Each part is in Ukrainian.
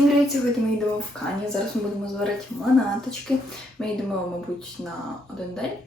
Всім привіт! Сьогодні ми йдемо в Кані. Зараз ми будемо зварити манаточки. Ми йдемо, мабуть, на один день,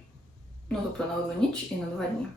ну тобто на одну ніч і на два дні.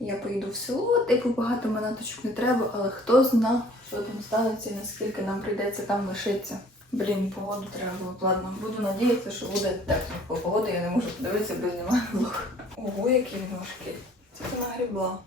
Я поїду в село, типу багато манаточок не треба, але хто зна, що там станеться і наскільки нам прийдеться там лишитися. Блін, погоду треба було ладно. Буду надіятися, що буде тепло. По погоду я не можу подивитися, бо знімаю влог. Ого, який він важкий. Це нагрібла.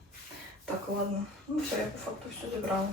Так, ладно. Ну все, я по факту все зібрала.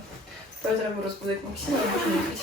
Тепер треба розбудити Максима і можна їхати.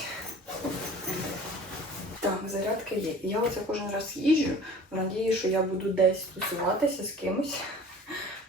Так, зарядка є. І я оце кожен раз їжджу в надії, що я буду десь тусуватися з кимось,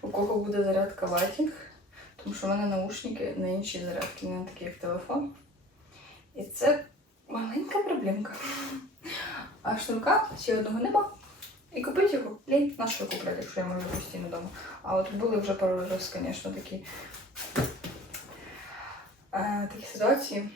у кого буде зарядка лайтінг. Тому що в мене наушники на іншій зарядці, не такі, як телефон. І це маленька проблемка. А шнурка ще одного нема. І купити його, лінь, на що купляти, якщо я можу постійно вдома. А от були вже пару разів, звісно, такі такі ситуації.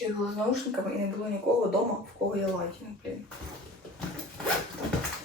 Я була з наушниками і не було нікого вдома, в кого є лайтінг, блін.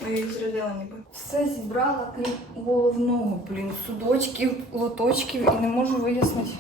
Ну, я їх зрядила ніби. Все зібрала крім головного, блін, судочків, лоточків і не можу вияснити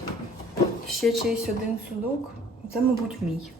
ще чийсь один судок. Це, мабуть, мій.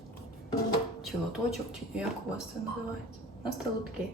Чи лоточок, чи як у вас це називається? У нас це лотки.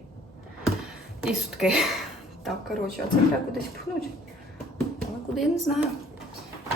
І сутки. Так, коротше, а це треба кудись пхнути. Але куди я не знаю.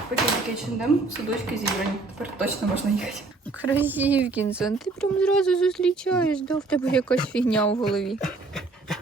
Такий чиндем, судочки зібрані. Тепер точно можна їхати. Красівкінсон, ти прям зразу зустрічаєш, да в тебе якась фігня в голові.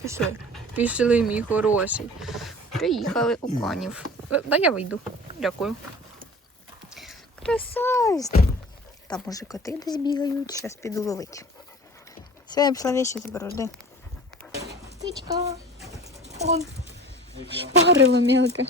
Пішли, пішли, мій хороший. Приїхали у канів. Е, Да я вийду. Дякую. Красавець. Там уже коти десь бігають, зараз піду ловити. Все, я пішла вещи заберу, жди. Птичка. Он. Шпарило мелко.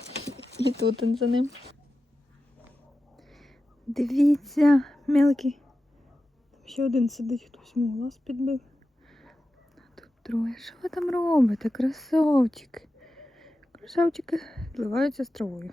І тут он за ним. Дивіться, мелкий. Там ще один сидить, хтось йому глаз підбив. А тут троє. Що ви там робите? Красавчик. Красавчики зливаються з травою.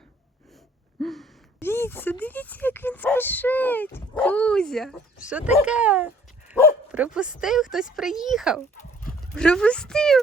Дивіться, дивіться, як він спішить. Кузя, що таке? Пропустив, хтось приїхав. Пропустив.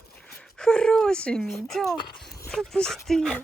Хороший мій, да. Пропустив.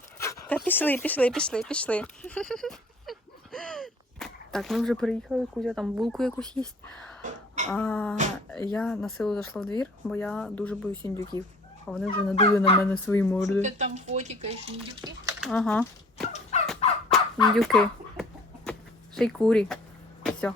Та пішли, пішли, пішли, пішли. Так, ми вже приїхали, Кузя там булку якусь їсть. А я на силу зайшла в двір, бо я дуже боюсь індюків. А вони вже надули на мене свої морди. Ти там фотікаєш індюки. Ага. Індюки. Ще й курі. Все.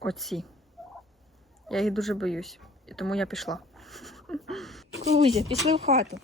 Оці. Я їх дуже боюсь. І тому я пішла. Кузя, пішли в хату.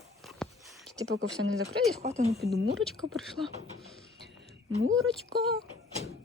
Ти поки все не закриє, в хату не піду. Мурочка прийшла. Мурочка.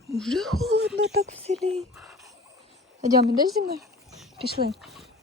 Уже холодно так в селі. Ходям, ідеш зі мною? Пішли.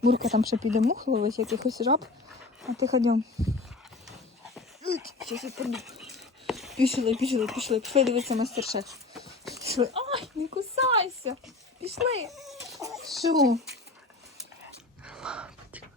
Мурка там ще піде мух ловить, якихось жаб. А ти ходім. Зараз я прийду. Пішли, пішли, пішли, пішли дивитися мастер-шеф. Пішли. Ай, не кусайся. Пішли. Що? Лапотик.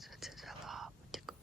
Що це за лапотик?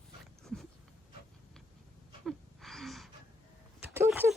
Хто це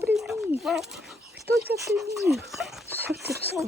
прибіг? Що ти розказуєш? Що, що, що?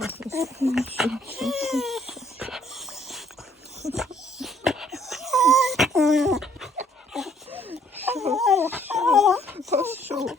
Пошел.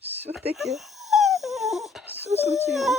Що таке? Що случилось?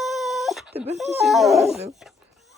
Тебе хтось образив?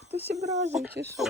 Хтось образив чи що?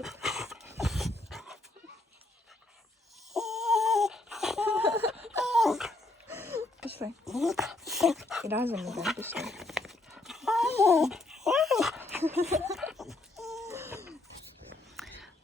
Пішли. І разом ідемо, пішли.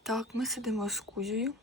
Так, ми сидимо з Кузею.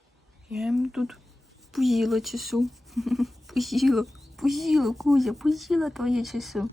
Я йому тут поїла часу. Поїла, поїла, Кузя, поїла твоє часу.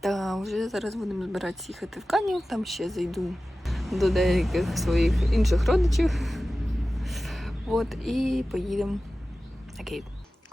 Та вже зараз будемо збиратися їхати в Канів, там ще зайду до деяких своїх інших родичів. От, і поїдемо на Київ.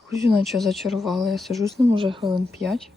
Кузю наче зачарувала, я сижу з ним уже хвилин 5.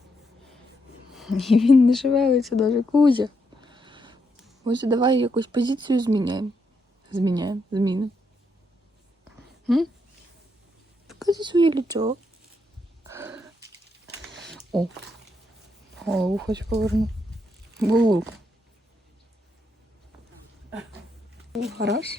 І він не шевелиться навіть Кузя. Ось давай якусь позицію зміняємо. Зміняємо, зміни. М? Покажи своє лічо. О. Голову хоч поверну. Булук. Хорош.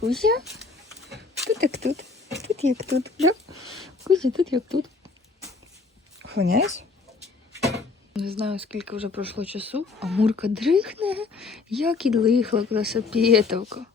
Кузя? Хто так тут? Тут як тут. Кузя, тут як тут. Охороняєш? Не знаю, скільки вже пройшло часу, а Мурка дрихне, як і длихла красопетовка.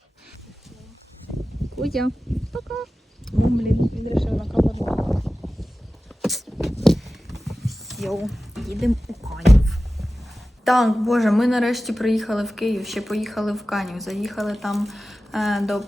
Кузя, пока. О, блін, він рішив на камеру. Все, їдемо у. Так, боже, ми нарешті приїхали в Київ, ще поїхали в Канів. Заїхали там е, до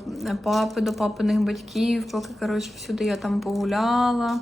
папи, до папиних батьків, поки коротше всюди я там погуляла.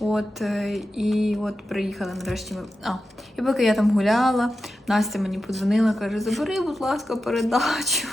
От, е, і от приїхали нарешті ми. А, і поки я там гуляла, Настя мені подзвонила, каже: забери, будь ласка, передачу.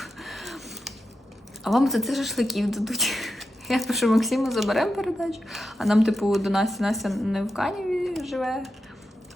А вам за це шашликів дадуть. Я пишу Максиму, заберемо передачу. А нам, типу, до Насті Настя не в Каніві живе,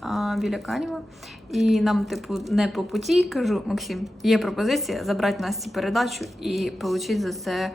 а біля Канєва. І нам, типу, не по путі кажу, Максим, є пропозиція забрати Насті передачу і отримати за це,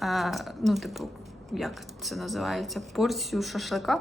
а, ну, типу, як це називається, порцію шашлика.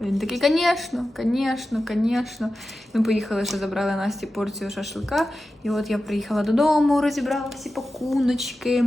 Він такий, звісно, звісно, звісно. Ми поїхали, що забрали Насті порцію шашлика. І от я приїхала додому, розібрала всі пакуночки.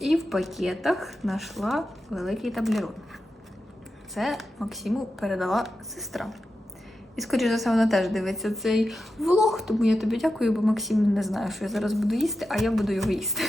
І в пакетах знайшла великий таблерон. Це Максиму передала сестра. І, скоріше за все, вона теж дивиться цей влог, тому я тобі дякую, бо Максим не знає, що я зараз буду їсти, а я буду його їсти.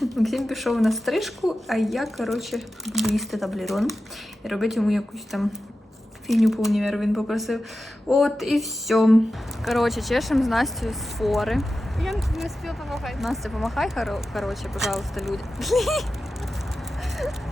Максим пішов на стрижку, а я, коротше, буду їсти таблерон і робити йому якусь там фігню по універу він попросив. От і все. Коротше, чешемо з Настю з фори. Я не успела помогать. Настя, помахай, короче, пожалуйста, людям.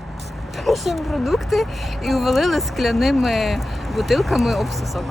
Ще продукти і увалили скляними бутилками об сосок.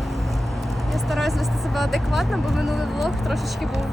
Я стараюсь вести себе адекватно, бо минулий влог трошечки був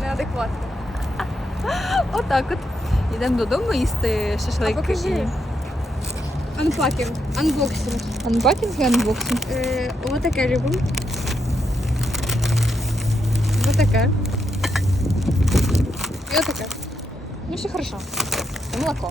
неадекватний. Отак от. Йдемо додому їсти шашлик. А покажи. Анпакінг, анбоксинг. Анбакінг і анбоксинг. Е, отаке любимо. Отаке. І отаке. Ну, все хорошо. Це молоко.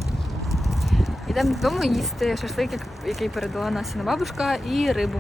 Йдемо додому їсти шашлик, який передала Настіна бабушка, і рибу.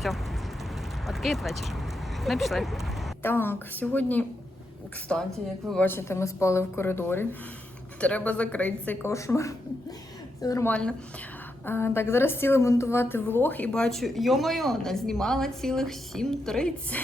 Все. Отакий от вечір. Ми пішли. Так, сьогодні, кстати, як ви бачите, ми спали в коридорі. Треба закрити цей кошмар. Все нормально. А, так, зараз сіли монтувати влог і бачу, йо-моє, назнімала цілих 7.30.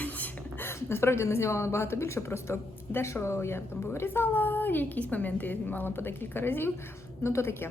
Насправді не знімала набагато більше, просто дещо я там повирізала, якісь моменти я знімала по декілька разів. Ну то таке.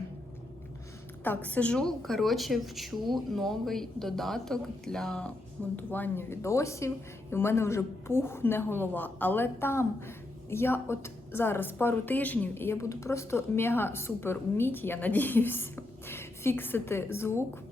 Так, сижу, коротше, вчу новий додаток для монтування відосів, і в мене вже пухне голова. Але там я от зараз пару тижнів, і я буду просто мега-супер вміти, я надіюся, фіксити звук,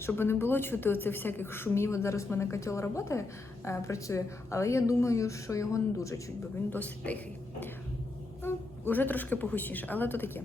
щоб не було чути оцих всяких шумів. От зараз в мене котел роботи е, працює, але я думаю, що його не дуже чуть, бо він досить тихий. Ну, уже трошки погучніше, але то таке.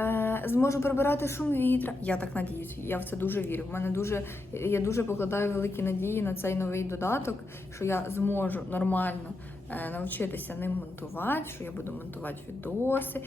Е, зможу прибирати шум вітра. Я так надіюсь, я в це дуже вірю. В мене дуже, я дуже покладаю великі надії на цей новий додаток, що я зможу нормально е, навчитися ним монтувати, що я буду монтувати відоси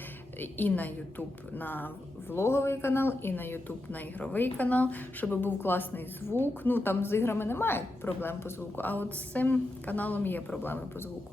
і на YouTube на влоговий канал, і на YouTube на ігровий канал, щоб був класний звук. Ну там з іграми немає проблем по звуку, а от з цим каналом є проблеми по звуку.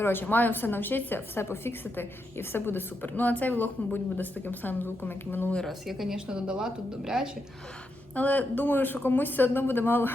Коротше, маю все навчитися, все пофіксити і все буде супер. Ну а цей влог, мабуть, буде з таким самим звуком, як і минулий раз. Я, звісно, додала тут добряче, але думаю, що комусь все одно буде мало.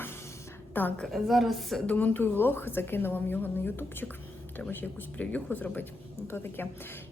Так, зараз домонтую влог, закину вам його на ютубчик. Треба ще якусь прев'юху зробити. Ну, то таке.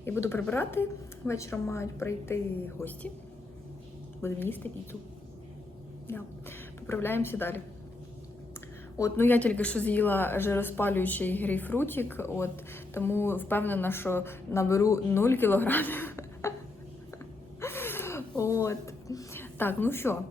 І буду прибирати. Вечором мають прийти гості. Будемо їсти піцу. Да. Поправляємося далі. От, ну я тільки що з'їла жироспалюючий грейпфрутик, от, тому впевнена, що наберу 0 кілограмів. От. Так, ну що,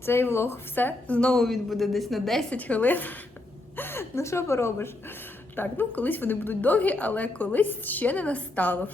цей влог все. Знову він буде десь на 10 хвилин. Ну що поробиш? Так, ну колись вони будуть довгі, але колись ще не настало.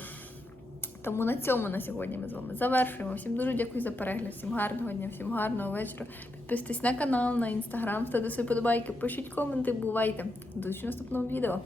Тому на цьому на сьогодні ми з вами завершуємо. Всім дуже дякую за перегляд, всім гарного дня, всім гарного вечора. Підписуйтесь на канал, на інстаграм, ставте свої подобайки, пишіть коменти, бувайте. До наступного відео.